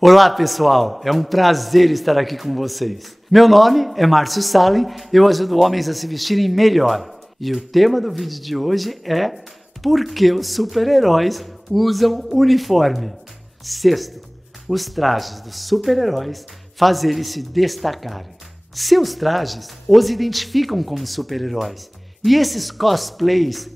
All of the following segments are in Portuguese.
Olá pessoal, é um prazer estar aqui com vocês. Meu nome é Márcio Salem, eu ajudo homens a se vestirem melhor. E o tema do vídeo de hoje é Por que os super-heróis usam uniforme? Sexto, os trajes dos super-heróis fazem eles se destacarem. Seus trajes os identificam como super-heróis. E esses cosplays,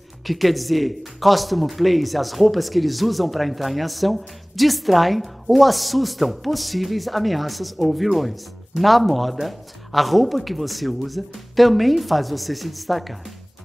que quer dizer costume plays, as roupas que eles usam para entrar em ação, distraem ou assustam possíveis ameaças ou vilões. Na moda, a roupa que você usa também faz você se destacar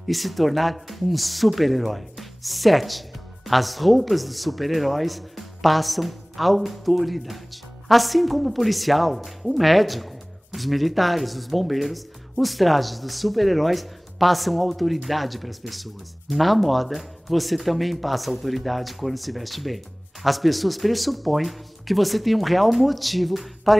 e se tornar um super-herói. 7. As roupas dos super-heróis passam autoridade. Assim como o policial, o médico, os militares, os bombeiros, os trajes dos super-heróis passam autoridade para as pessoas. Na moda, você também passa autoridade quando se veste bem. As pessoas pressupõem que você tem um real motivo para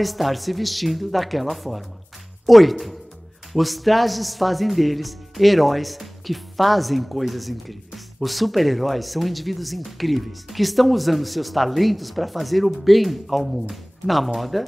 estar se vestindo daquela forma. 8. Os trajes fazem deles heróis que fazem coisas incríveis. Os super-heróis são indivíduos incríveis que estão usando seus talentos para fazer o bem ao mundo. Na moda,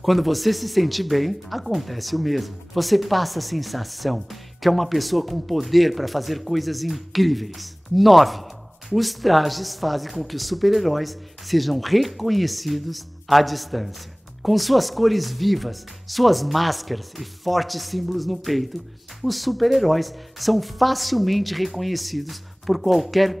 quando você se sente bem, acontece o mesmo. Você passa a sensação que é uma pessoa com poder para fazer coisas incríveis. 9. Os trajes fazem com que os super-heróis sejam reconhecidos à distância. Com suas cores vivas, suas máscaras e fortes símbolos no peito, os super-heróis são facilmente reconhecidos por qualquer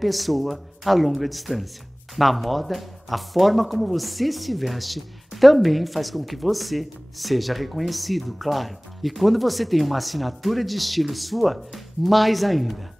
pessoa a longa distância. Na moda, a forma como você se veste também faz com que você seja reconhecido, claro. E quando você tem uma assinatura de estilo sua, mais ainda.